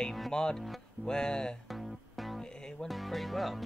40k mod where it went pretty well.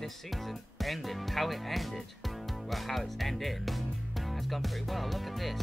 This season ended, how it ended, well, how it's ended, has gone pretty well. Look at this.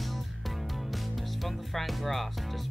Just from the frank grass, just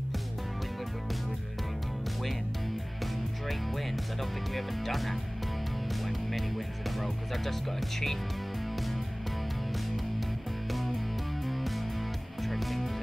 win, win, win, win, win, win, win, win. Wins. I don't think we ever done that. Many wins in a row because I just got it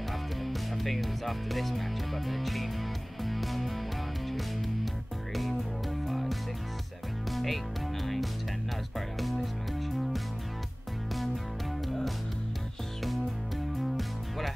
after I think it was after this match I got the achievement.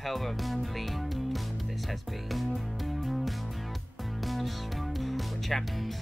League this has been. Just, we're champions.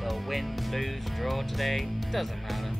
So win, lose, draw today, doesn't matter.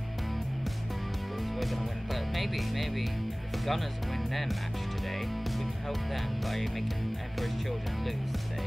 Because we're gonna win. But maybe, maybe if Gunners win their match today, we can help them by making Emperor's Children lose today.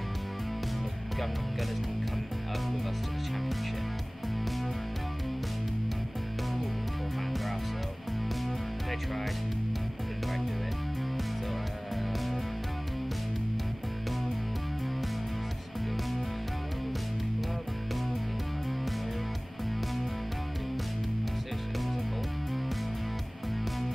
So Gun Gunners can come up with us to the championship. Ooh, poor man Grasso. They tried.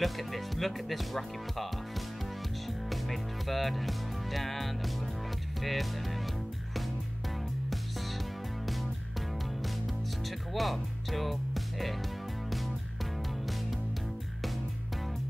Look at this. Look at this rocky path. Which made it to third and then went down, then got back to fifth, and then just, took a while till here.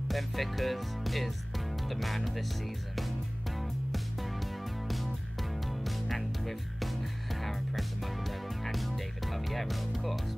Ben Vickers is the man of this season. And with Aaron Prince and Michael Dragon and David Javiero, of course,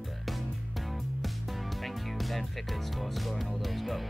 Vickers, for scoring all those goals.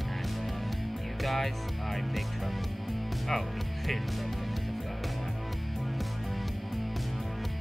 And uh, you guys are in big trouble. Oh, Vickers, I forgot about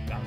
that.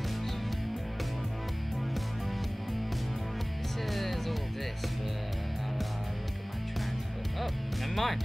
This is all this, but uh, look at my transfer. Oh, never mind.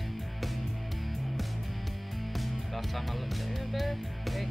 Last time I looked at it, but hey.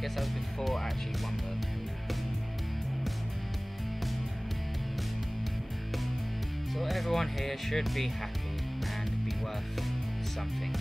Guess that was before I actually won the So everyone here should be happy and be worth something.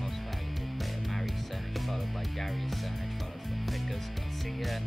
Most valuable player, Mari Cernich, followed by Darius Cernich, followed by Vickers, Garcia,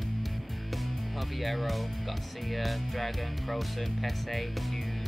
Javiero, Garcia, Dragon, Croson, Pese, Hughes.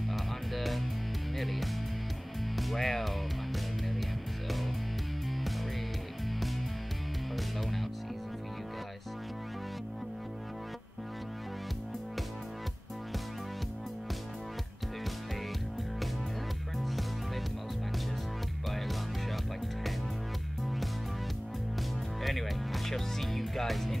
Anyway, I shall see you guys in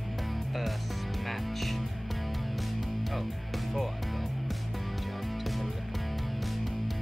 first match. Oh, before I go, just take a look at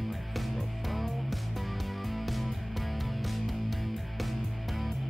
my profile.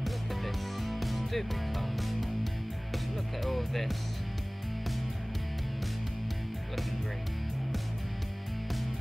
Look at this stupid car. Look at all this. Looking great.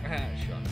Sean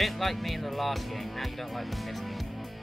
You didn't like me in the last game, now you don't like me in this game.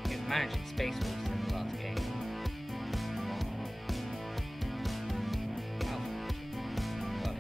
You was managing Space Wolves in the last game. Oh.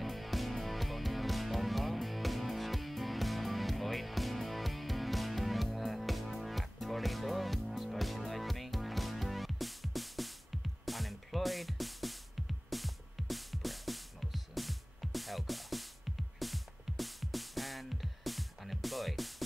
It.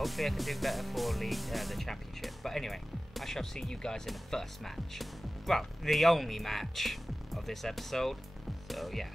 Hopefully I can do better for league, uh, the championship. But anyway, I shall see you guys in the first match. Well, the only match of this episode. So yeah.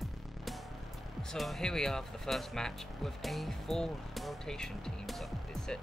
So here we are for the first match with a full rotation team. So that's it.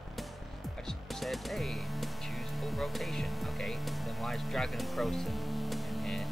I just said, hey, choose full rotation. Okay, then why is Dragon and Croson in here?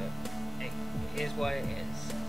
But hey, is what it is.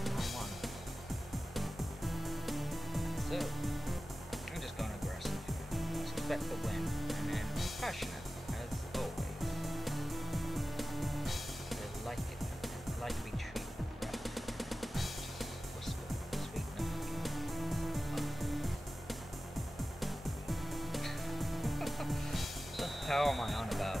How am I on about?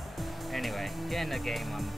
Anyway, get in the game, I'm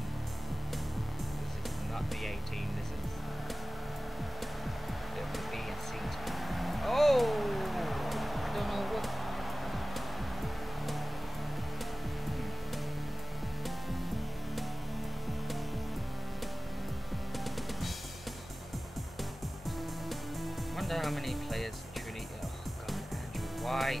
How many players truly. Oh god, Andrew, why?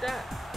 that.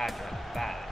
badger, bad.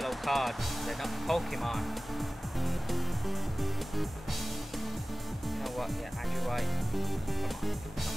yellow cards. They're not Pokemon. You know what? Yeah, Andrew White. Come on. Come on.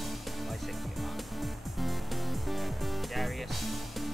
Bicycle, come on. Uh, Darius.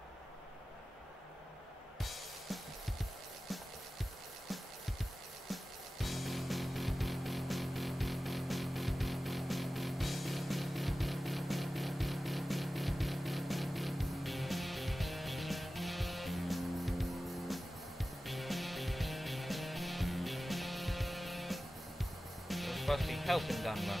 supposed to be helping Gunrun.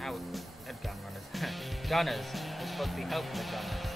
Now, not Gunrunners. gunners. We're supposed to be helping the Gunners.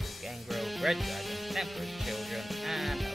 Is Gangrel, Red Dragon, Emperor's Children, and did.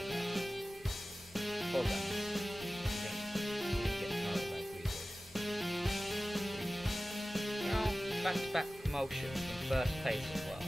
You know, back-to-back promotions in first place as well.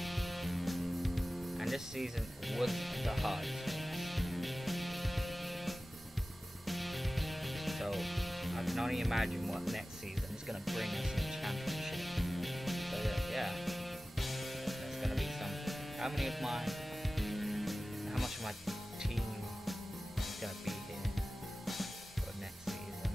And this season was the hardest. So I can only imagine what next season is going to bring us in the championship. Many of my, how much of my team is to be here for next season?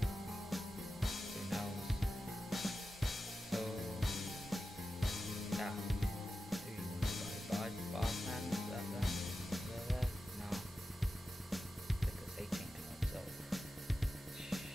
Who knows? So yeah, two, bye, bye, bye, man, that, that, that, that, no, 18 clubs, so. Sheesh.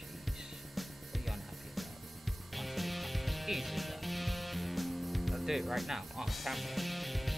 What are you unhappy about? Easy though. I'll do it right now on camera.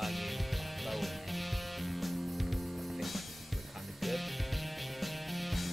On it. I think we're kind of good.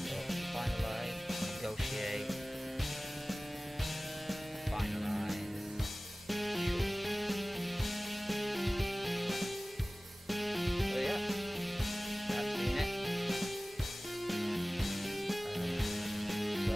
So finalize, negotiate, finalize. So yeah, that's been it. Um, so,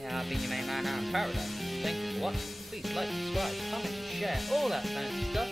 yeah, I've been your main man, Aaron Paradise. Thank you for watching. Please like, subscribe, comment, share, all that fancy stuff.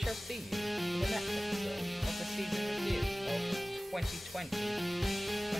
Shall see you in the next episode of the season review of 2020 20